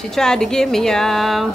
She tried to get me, y'all.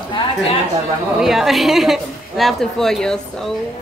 We are laughter for your soul.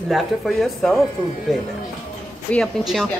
Laughter for your soul food, baby. We up in chunk.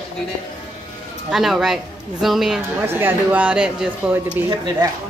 I know, right? Zoom in. Once you gotta do all that just for it to be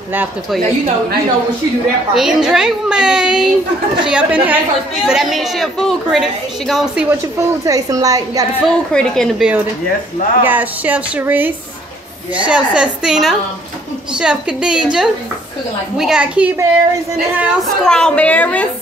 laughter for you? Now you know, you know when she do that part. Eat and drink with me. She up in here. So that means she a food critic. She gonna see what your food tasting like. We got the food critic in the building. Yes, We Lord. got Chef Sharice, Chef Sestina, Chef Khadija. Like We got key berries in the house, strawberries.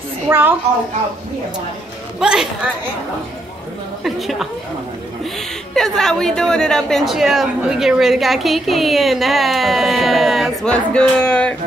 Scraw. Oh, oh, we have one. That's how we doing it up in Chip. We get ready. Got Kiki in the house. What's good?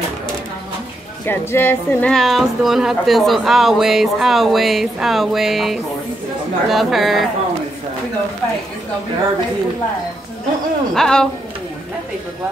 Got Jess in the house doing her thizzle. Always, always, always. Love her. We're gonna fight. It's gonna be a Facebook Live. Uh oh.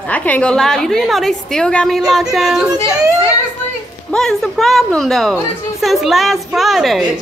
I can't go live. You do you know they still got me locked down? Seriously? What is the problem though? Since last Friday.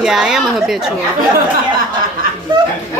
Yeah, I am a habitual.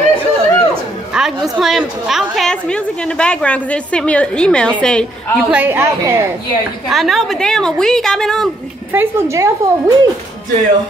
I was playing OutKast music in the background because they sent me an email saying you play OutKast. Yeah, you can. I know, but damn, a week. I've been on Facebook jail for a week. Jail.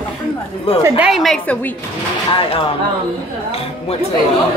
Look, Today makes a week. I um, went to uh,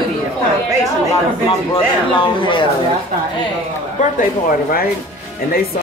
my, my brother-in-law had a birthday party, right? And they saw